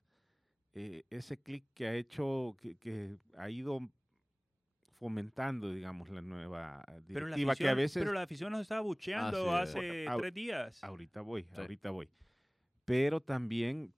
eh, ese clic que ha hecho, que, que ha ido fomentando, digamos, la nueva Pero la, directiva, que a afición, veces... pero la afición nos estaba bucheando Ah, sí, hace Au- tres días. Ahorita voy, Sí. ahorita voy. Pero también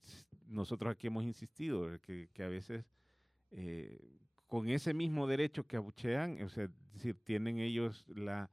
nosotros aquí hemos insistido que, que a veces eh, con ese mismo derecho que abuchean, o sea, es decir, tienen ellos la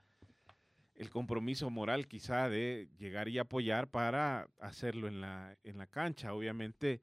el compromiso moral quizá de llegar y apoyar para hacerlo en la, en la cancha. Obviamente,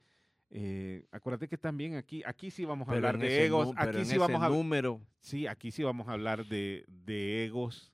eh, acuérdate que también aquí, aquí sí vamos a Pero hablar de egos, aquí sí vamos a número. Sí, aquí sí vamos a hablar de, de egos.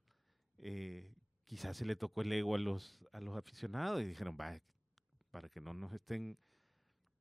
Eh, quizás se le tocó el ego a los, a los aficionados y dijeron, va, para que no nos estén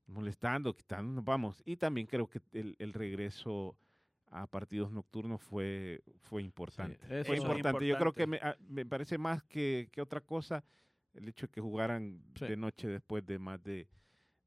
molestando, quitándonos, vamos. Y también creo que el, el regreso a partidos nocturnos fue, fue importante. eso fue importante. Yo creo que me, ah, me parece más que, que otra cosa el hecho de que jugaran Sí. de noche después de más de,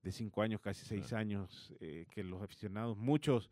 de cinco años, casi seis Claro. años, eh, que los aficionados, muchos,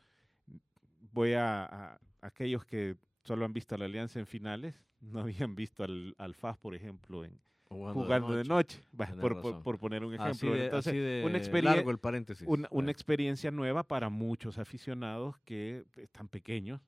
voy a, a aquellos que solo han visto a la Alianza en finales, no habían visto al, al FAS, por ejemplo, en, jugando de noche, por, por- por poner un Así ejemplo. de, Entonces, así de una, largo el paréntesis. una, una experiencia nueva para muchos aficionados que están pequeños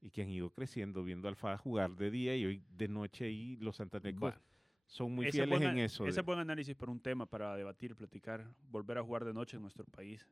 y que han ido creciendo viendo al FAS jugar de día y hoy de noche y los santanecos Bueno. son muy fieles buen en a- eso. Ese de- buen análisis para un tema para debatir, platicar, volver a jugar de noche en nuestro país.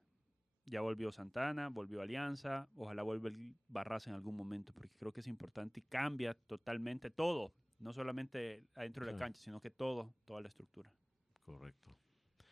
Ya volvió Santana, volvió Alianza, ojalá vuelva el Barraza en algún momento, porque creo que es importante y cambia totalmente todo, no solamente adentro de la Sí. cancha, sino que todo, toda la estructura. Correcto.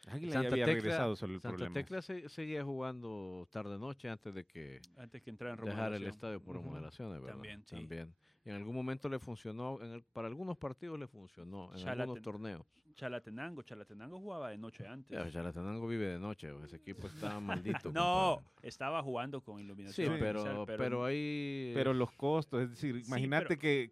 Águila Santa ya había Tecla- regresado, solo el Santa problema. Tecla se- seguía jugando tarde-noche antes de que Antes que entrar en dejar el estadio por Ujú. remodelaciones, ¿verdad? También, sí. También. Y en algún momento le funcionó, en el- para algunos partidos le funcionó, en Chalaten- algunos torneos. Chalatenango, Chalatenango jugaba de noche antes. Ya, Chalatenango vive de noche, ese equipo está maldito. No, compadre. estaba jugando con Sí, iluminación. pero, artificial, pero, ahí... Pero los costos, es decir, Sí, imagínate pero- que,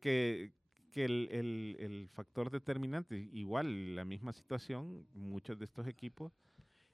que, que el, el- el factor determinante, igual la misma situación, muchos de estos equipos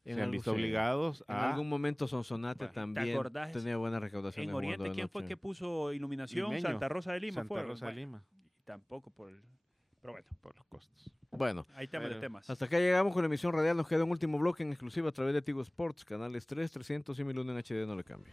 en se han visto obligados En a... algún momento Sonsonate Bueno, ¿te también acordás? tenía buena recaudación En de Oriente, de ¿quién fue que puso iluminación? Limeño. Santa Rosa de Lima. Santa fueron. Rosa de Bueno, Lima, y tampoco por el... Pero bueno, por los costos. Bueno, temas de Bueno, temas. hasta acá llegamos con la emisión radial. Nos queda un último bloque en exclusiva a través de Tigo Sports, canales 3, 300 y 1001 en HD, no le cambie.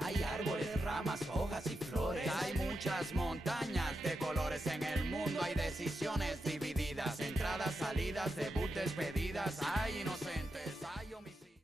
Hay árboles, ramas, hojas y flores. Hay muchas montañas de colores. En el mundo hay decisiones divididas, entradas, salidas, debut, despedidas. Hay inocentes, hay homicidios.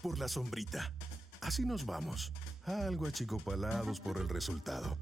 por la sombrita. Así nos vamos. Algo achicopalados por el resultado.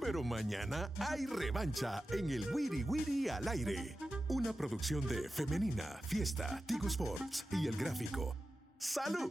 Pero mañana hay revancha en el Wiri Wiri al aire. Una producción de Femenina, Fiesta, Tigo Sports y El Gráfico. ¡Salud!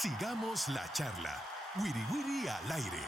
Sigamos la charla. Wiri Wiri al aire.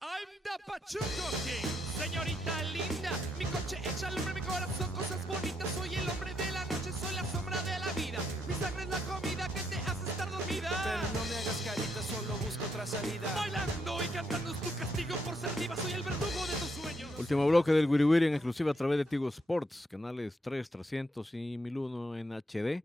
I'm the Pachuco King, señorita linda. Mi coche echa al hombre, mi corazón, cosas bonitas. Soy el hombre de la noche, soy la sombra de la vida. Mi sangre es la comida que te hace estar dormida. Pero no me hagas carita, solo busco otra salida. Bailando y cantando es tu castigo por ser diva. Soy el verdugo de tus sueños. Último bloque del Wiri Wiri en exclusiva a través de Tigo Sports, canales 3, 300 y 1001 en HD.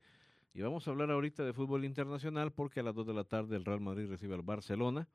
Y vamos a hablar ahorita de fútbol internacional porque a las 2 de la tarde el Real Madrid recibe al Barcelona.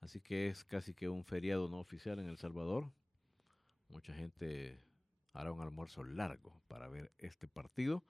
Así que es casi que un feriado no oficial en El Salvador. Mucha gente hará un almuerzo largo para ver este partido.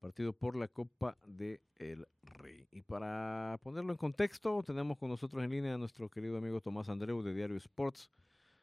partido por la Copa del Rey. Y para ponerlo en contexto, tenemos con nosotros en línea a nuestro querido amigo Tomás Andreu de Diario Sports.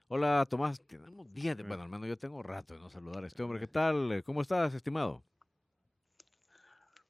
Hola Tomás, tenemos días de, bueno, al menos yo tengo rato de no saludar a este hombre. ¿Qué tal? ¿Cómo estás, estimado?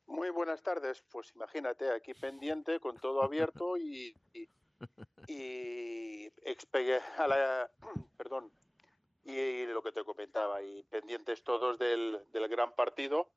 Muy buenas tardes. Pues imagínate, aquí pendiente, con todo abierto y, y, y a la, perdón, y lo que te comentaba, y pendientes todos del, del gran partido.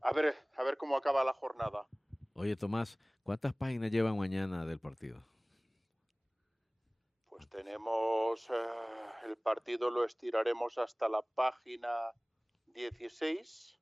A ver, a ver cómo acaba la jornada. Oye, Tomás, ¿cuántas páginas llevan mañana del partido? Pues tenemos eh, el partido lo estiraremos hasta la página 16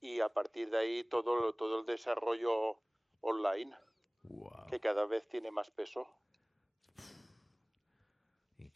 y a partir de ahí todo todo el desarrollo online Wow. que cada vez tiene más peso.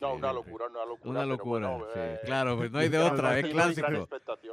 No, una locura, una locura. Una locura, bueno, sí. eh, Claro, pues no hay de otra, es clásico.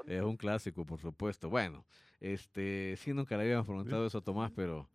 Es un clásico, por supuesto. Bueno, este, sí, nunca le habíamos preguntado eso a Tomás, pero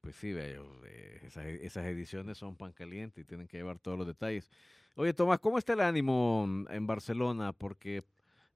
pues sí, veo, eh, esas, esas ediciones son pan caliente y tienen que llevar todos los detalles. Oye, Tomás, ¿cómo está el ánimo en Barcelona? Porque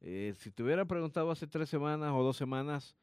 eh, si te hubiera preguntado hace tres semanas o dos semanas,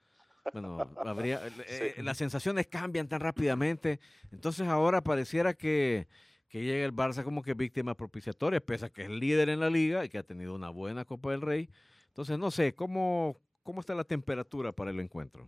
bueno, habría, eh, Sí. las sensaciones cambian tan rápidamente. Entonces ahora pareciera que, que llega el Barça como que víctima propiciatoria, pese a que es líder en la liga y que ha tenido una buena Copa del Rey. Entonces, no sé, ¿cómo, cómo está la temperatura para el encuentro?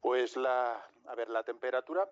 Pues la, a ver, la temperatura,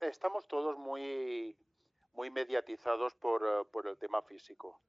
estamos todos muy, muy mediatizados por, eh, por el tema físico.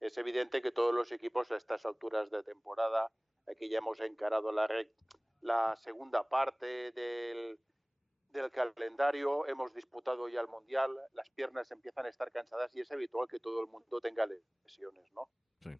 Es evidente que todos los equipos a estas alturas de temporada, aquí ya hemos encarado la, la segunda parte del, del calendario, hemos disputado ya el Mundial, las piernas empiezan a estar cansadas y es habitual que todo el mundo tenga lesiones, ¿no? Sí.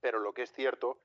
Pero lo que es cierto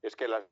es que las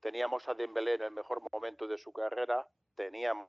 teníamos a Dembélé en el mejor momento de su carrera, teníamos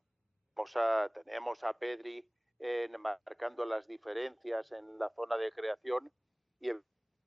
a, tenemos a Pedri en marcando las diferencias en la zona de creación y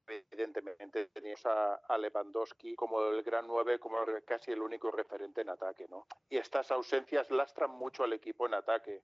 evidentemente teníamos a, a Lewandowski como el gran 9, como casi el único referente en ataque, ¿no? Y estas ausencias lastran mucho al equipo en ataque.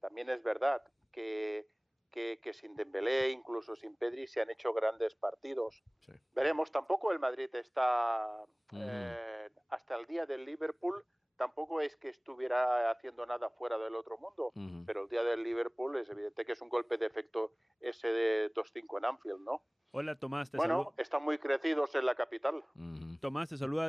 También es verdad que, que, que sin Dembélé, incluso sin Pedri, se han hecho grandes partidos. Sí. Veremos, tampoco el Madrid está Ujú. eh, hasta el día del Liverpool, tampoco es que estuviera haciendo nada fuera del otro mundo, pero el día del Liverpool es evidente que es un golpe de efecto ese de 2-5 en Anfield, ¿no? Hola Tomás, te Bueno, saludo. están muy crecidos en la capital. Ujú. Tomás, te saluda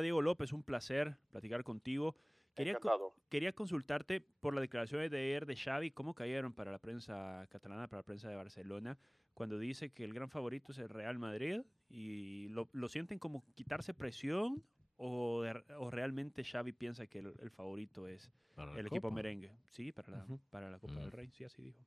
Diego López, un placer platicar contigo. Quería, Encantado. quería consultarte por las declaraciones de ayer de Xavi, cómo cayeron para la prensa catalana, para la prensa de Barcelona, cuando dice que el gran favorito es el Real Madrid y lo, lo sienten como quitarse presión o, o realmente Xavi piensa que el, el favorito es el equipo Copa. merengue. Sí, para la, para la Copa del Ujú. Rey, sí, así dijo.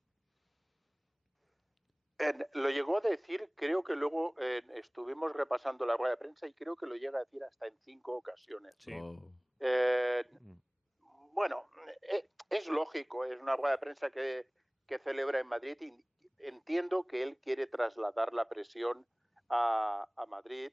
En- lo llegó a decir, creo que luego eh, estuvimos repasando la rueda de prensa y creo que lo llega a decir hasta en cinco ocasiones. Sí. Oh, Eh, Mm. bueno, eh, es lógico, es una rueda de prensa que, que celebra en Madrid y entiendo que él quiere trasladar la presión a, a Madrid,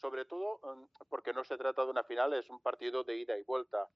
sobre todo mm, porque no se trata de una final, es un partido de ida y vuelta.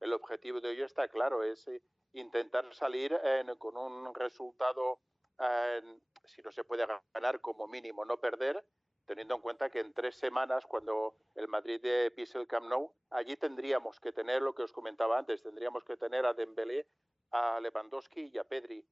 El objetivo de ello está claro, es eh, intentar salir en- con un resultado, en- si no se puede ganar, como mínimo no perder, teniendo en cuenta que en tres semanas, cuando el Madrid eh, pise el Camp Nou, allí tendríamos que tener lo que os comentaba antes, tendríamos que tener a Dembélé, a Lewandowski y a Pedri.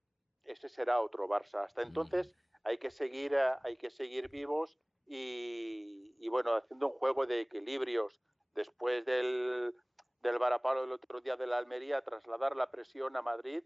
Ese será otro Barça. Hasta entonces hay que seguir, eh, hay que seguir vivos y, bueno, haciendo un juego de equilibrios. Después del, del varapalo del otro día de la Almería, trasladar la presión a Madrid,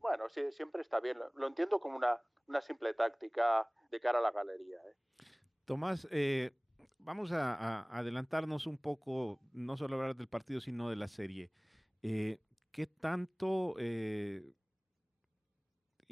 bueno, siempre está bien. Lo, entiendo como una, una simple táctica de cara a la galería. ¿eh? Tomás, eh, vamos a, adelantarnos un poco, no solo hablar del partido, sino de la serie. Eh, ¿Qué tanto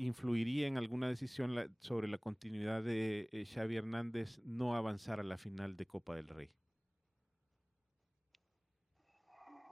influiría en alguna decisión la- sobre la continuidad de eh, Xavi Hernández no avanzar a la final de Copa del Rey?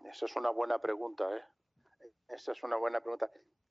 Esa es una buena pregunta, ¿eh? Esa es una buena pregunta.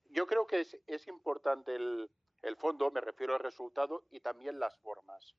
Yo creo que es, importante el, el fondo, me refiero al resultado, y también las formas.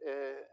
Eh,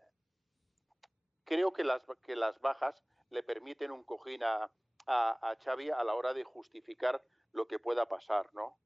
creo que las, que las bajas le permiten un cojín a, a, a Xavi a la hora de justificar lo que pueda pasar, ¿no?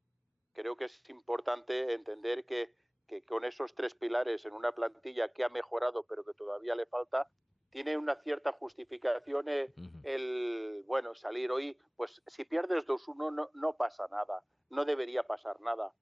Creo que es importante entender que, que con esos tres pilares en una plantilla que ha mejorado pero que todavía le falta, tiene una cierta justificación eh, el, bueno, salir hoy, pues si pierdes 2-1 no, no pasa nada, no debería pasar nada.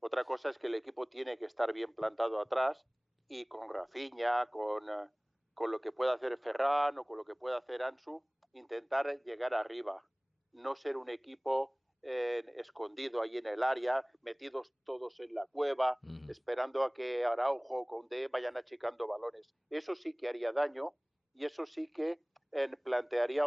Otra cosa es que el equipo tiene que estar bien plantado atrás y con Rafinha, con, eh, con lo que pueda hacer Ferran o con lo que pueda hacer Ansu, intentar llegar arriba, no ser un equipo eh, escondido ahí en el área, metidos todos en la cueva, esperando a que Araujo o Conde vayan achicando balones. Eso sí que haría daño y eso sí que eh, plantearía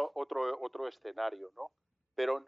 otro, otro escenario, ¿no? Pero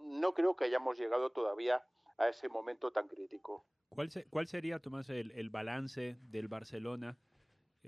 no creo que hayamos llegado todavía a ese momento tan crítico. ¿Cuál, cuál sería, Tomás, el, el balance del Barcelona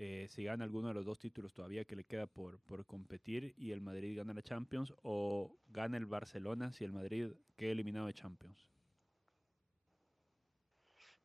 eh, si gana alguno de los dos títulos todavía que le queda por, por competir y el Madrid gana la Champions o gana el Barcelona si el Madrid queda eliminado de Champions?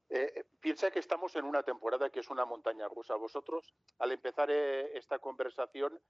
Eh, piensa que estamos en una temporada que es una montaña rusa. Vosotros, al empezar eh, esta conversación,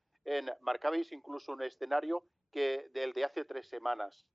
marcabais incluso un escenario que del de hace tres semanas.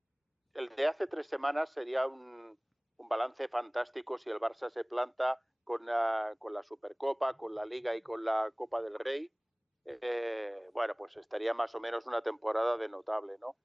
El de hace tres semanas sería un, un balance fantástico si el Barça se planta con la, con la Supercopa, con la Liga y con la Copa del Rey, eh, bueno, pues estaría más o menos una temporada de notable, ¿no?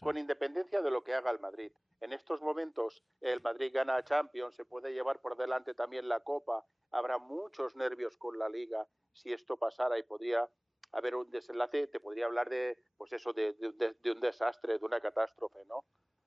Con independencia de lo que haga el Madrid. En estos momentos el Madrid gana a Champions, se puede llevar por delante también la Copa, habrá muchos nervios con la Liga si esto pasara y podría haber un desenlace, te podría hablar de, pues eso, de, de, de un desastre, de una catástrofe, ¿no?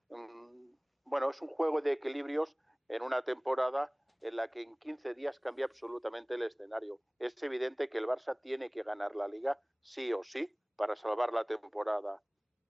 Mm, bueno, es un juego de equilibrios en una temporada en la que en 15 días cambia absolutamente el escenario. Es evidente que el Barça tiene que ganar la liga sí o sí para salvar la temporada.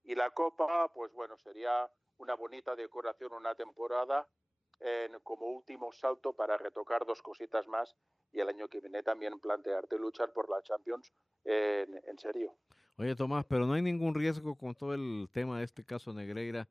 Y la Copa, pues bueno, sería una bonita decoración, una temporada como último salto para retocar dos cositas más y el año que viene también plantearte luchar por la Champions en, en serio. Oye, Tomás, pero no hay ningún riesgo con todo el tema de este caso Negreira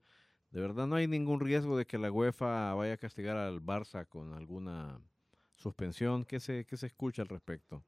¿De verdad no hay ningún riesgo de que la UEFA vaya a castigar al Barça con alguna suspensión? ¿Qué se, qué se escucha al respecto?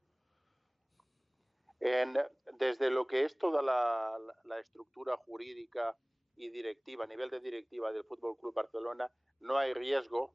En, desde lo que es toda la, estructura jurídica y directiva, a nivel de directiva del Fútbol Club Barcelona, no hay riesgo.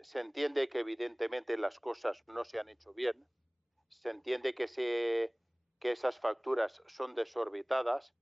Se entiende que evidentemente las cosas no se han hecho bien. Se entiende que, se, que esas facturas son desorbitadas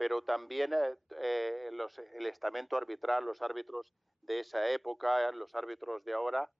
pero también eh, eh, el estamento arbitral, los árbitros de esa época, los árbitros de ahora,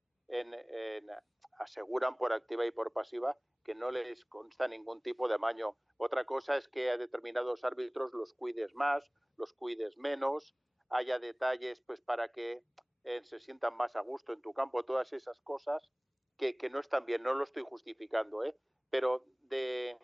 aseguran por activa y por pasiva que no les consta ningún tipo de amaño. Otra cosa es que a determinados árbitros los cuides más, los cuides menos, haya detalles pues para que eh, se sientan más a gusto en tu campo, todas esas cosas que, que no están bien, no lo estoy justificando, ¿eh? pero de,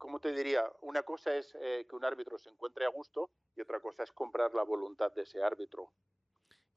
¿cómo te diría? Una cosa es eh, que un árbitro se encuentre a gusto y otra cosa es comprar la voluntad de ese árbitro.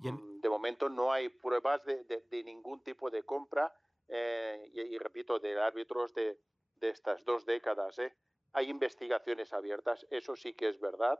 En... Mm, de momento no hay pruebas de, de, de ningún tipo de compra eh, y, y, repito, de árbitros de, de estas dos décadas. ¿eh? Hay investigaciones abiertas, eso sí que es verdad,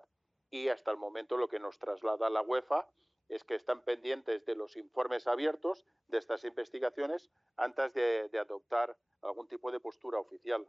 y hasta el momento lo que nos traslada la UEFA es que están pendientes de los informes abiertos de estas investigaciones antes de, de adoptar algún tipo de postura oficial.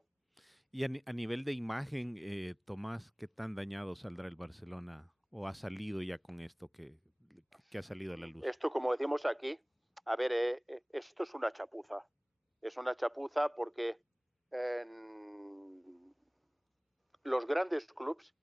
Y a, nivel de imagen, eh, Tomás, ¿qué tan dañado saldrá el Barcelona o ha salido ya con esto que, ha salido a la luz? Esto, como decimos aquí, a ver, eh, esto es una chapuza. Es una chapuza porque los grandes clubs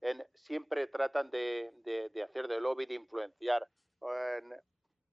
en, siempre tratan de, hacer de lobby, de influenciar, en,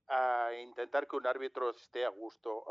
a intentar que un árbitro esté a gusto,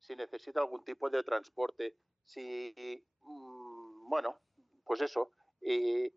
si necesita algún tipo de transporte, si, mmm, bueno, pues eso. Y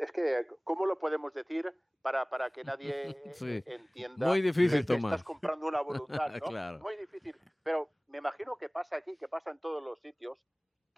es que, ¿cómo lo podemos decir para, para que nadie sí. entienda Muy difícil, que estás comprando una voluntad? ¿no? claro. Muy difícil. Pero me imagino que pasa aquí, que pasa en todos los sitios,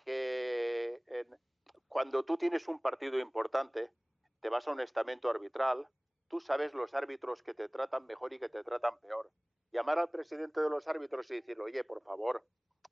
que en, cuando tú tienes un partido importante, te vas a un estamento arbitral, tú sabes los árbitros que te tratan mejor y que te tratan peor. Llamar al presidente de los árbitros y decirle, oye, por favor,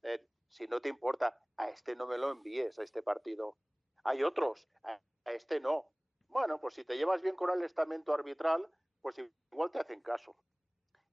eh, si no te importa, a este no me lo envíes, a este partido. Hay otros, a, este no. Bueno, pues si te llevas bien con el estamento arbitral, pues igual te hacen caso.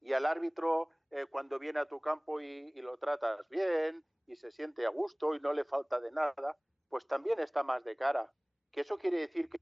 Y al árbitro, eh, cuando viene a tu campo y, y lo tratas bien y se siente a gusto y no le falta de nada, pues también está más de cara. ¿Que eso quiere decir que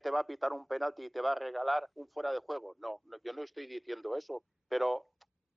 te va a pitar un penalti y te va a regalar un fuera de juego? No, no yo no estoy diciendo eso, pero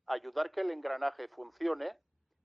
ayudar que el engranaje funcione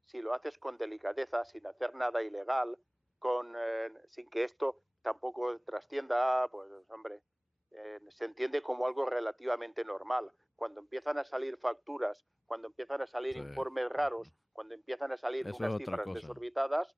si lo haces con delicadeza, sin hacer nada ilegal, con, eh, sin que esto tampoco trascienda, pues hombre, eh, se entiende como algo relativamente normal. Cuando empiezan a salir facturas, cuando empiezan a salir Sí. informes raros, cuando empiezan a salir Eso unas cifras cosa. desorbitadas,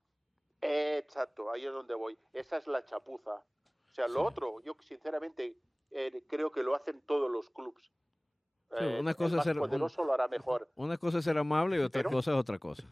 eh, exacto, ahí es donde voy. Esa es la chapuza. O sea, lo otro, yo sinceramente eh, creo que lo hacen todos los clubs. Sí, una cosa es más ser un- poderoso lo hará mejor. Una cosa es ser amable y otra Pero- cosa es otra cosa.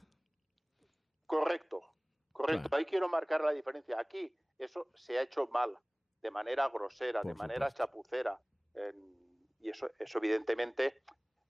Correcto, correcto. Ahí quiero marcar la diferencia. Aquí eso se ha hecho mal, de manera grosera, de manera chapucera. Y eso, eso evidentemente,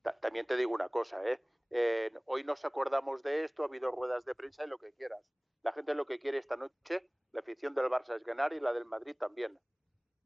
ta- también te digo una cosa, ¿eh? Eh, hoy nos acordamos de esto, ha habido ruedas de prensa y lo que quieras. La gente lo que quiere esta noche, la afición del Barça es ganar y la del Madrid también.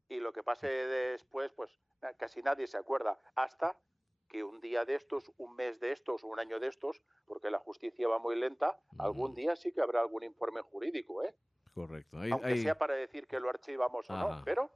Y lo que pase después, pues casi nadie se acuerda. Hasta que un día de estos, un mes de estos, un año de estos, porque la justicia va muy lenta, algún día sí que habrá algún informe jurídico, ¿eh? Correcto. Ahí- Aunque ahí- sea para decir que lo archivamos o Ajá. no, pero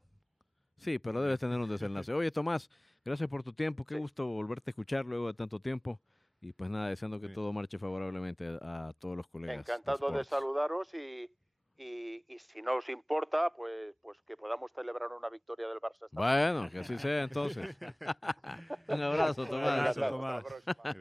Sí, pero debes tener un desenlace. Oye, Tomás, gracias por tu tiempo. Qué Sí. gusto volverte a escuchar luego de tanto tiempo. Y pues nada, deseando que Sí. todo marche favorablemente a, a todos los colegas. encantado de Sports. saludaros y, y, y si no os importa, pues, pues que podamos celebrar una victoria del Barça. esta. Bueno, que así sea entonces. un abrazo, Tomás. abrazo, Hasta la Tomás.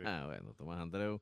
Ah, bueno, Tomás Andreu.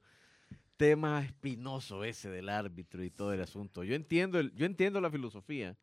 Tema espinoso ese del árbitro y todo el asunto. Yo entiendo, el, yo entiendo la filosofía,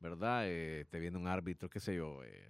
¿verdad? Eh, te viene un árbitro, qué sé yo, eh,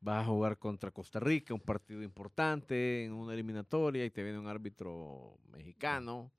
vas a jugar contra Costa Rica, un partido importante en una eliminatoria y te viene un árbitro mexicano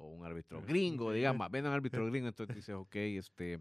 o un árbitro gringo, digamos, viene un árbitro gringo, entonces dices, ok, este,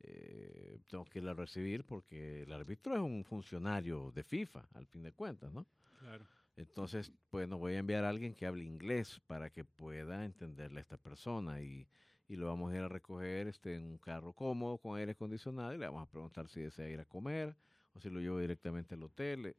eh, tengo que ir a recibir porque el árbitro es un funcionario de FIFA, al fin de cuentas, ¿no? Claro. Entonces, pues nos voy a enviar a alguien que hable inglés para que pueda entenderle a esta persona y, y lo vamos a ir a recoger este, en un carro cómodo con aire acondicionado y le vamos a preguntar si desea ir a comer o si lo llevo directamente al hotel. eh.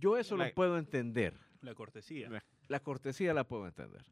Yo eso La- lo puedo entender, La cortesía. La- la cortesía la puedo entender.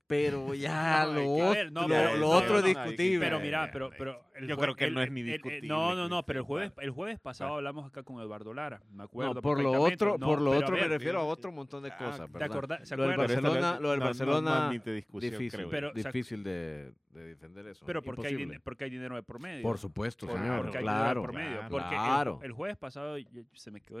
Pero ya No, lo, ver, no, lo- pero- lo no, otro no, es discutible. Pero mira, pero, eh, pero el yo creo que el- no es ni el- el- discutible, no, no, no, pero el jueves, el jueves pasado Claro. hablamos acá con Eduardo Lara, me acuerdo. No, por lo otro, No, por lo otro me refiero a pero- otro montón de Ah, cosas, ¿te acordás- ¿se Lo del? Barcelona, lo del No- no- Barcelona no admite discusión, difícil, creo difícil de, de defender eso. Pero porque hay, porque hay dinero de por medio. Por supuesto, señor. porque hay dinero de claro, por medio. claro, Porque el- claro. el, jueves pasado se me quedó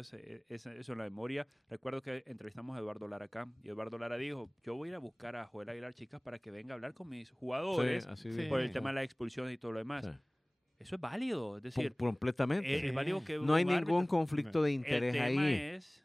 ese- ese- eso en la memoria. Recuerdo que entrevistamos a Eduardo Lara acá y Eduardo Lara dijo, yo voy a ir a buscar a Joel Aguilar Chicas para que venga a hablar con mis jugadores Sí. por el tema de la expulsión y todo lo demás. Sí. Eso es válido. Es decir, completamente. es válido que no hay ningún árbitro- conflicto de El interés tema ahí. es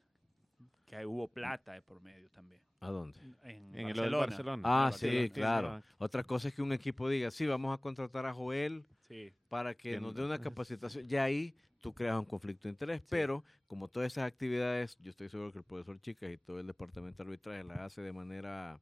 que hubo plata de por medio también. ¿A dónde? En, En el Barcelona. Ah, el sí, Barcelona, claro. Otra cosa es que un equipo diga, sí, vamos a contratar a Joel Sí. para que nos no- dé una capacitación. Ya ahí tú creas un conflicto de interés, pero como todas esas actividades, yo estoy seguro que el profesor Chicas y todo el departamento de arbitraje las hace de manera...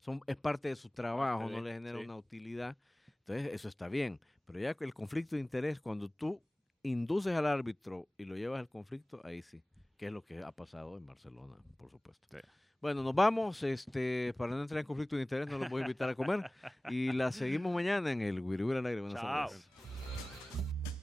Son, es parte de su trabajo, no le genera sí. una utilidad. Entonces, eso está bien. Pero ya el conflicto de interés, cuando tú induces al árbitro y lo llevas al conflicto, ahí sí, que es lo que ha pasado en Barcelona, por supuesto. Sí. Bueno, nos vamos, este, para no entrar en conflicto de interés, no los voy a invitar a comer y la seguimos mañana en el Wiri Wiri al aire. Buenas Chao. tardes.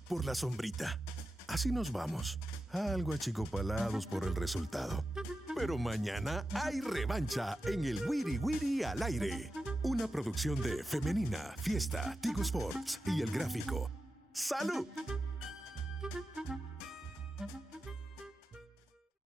por la sombrita. Así nos vamos, algo achicopalados por el resultado. Pero mañana hay revancha en el Wiri Wiri al aire. Una producción de Femenina, Fiesta, Tigo Sports y El Gráfico. ¡Salud!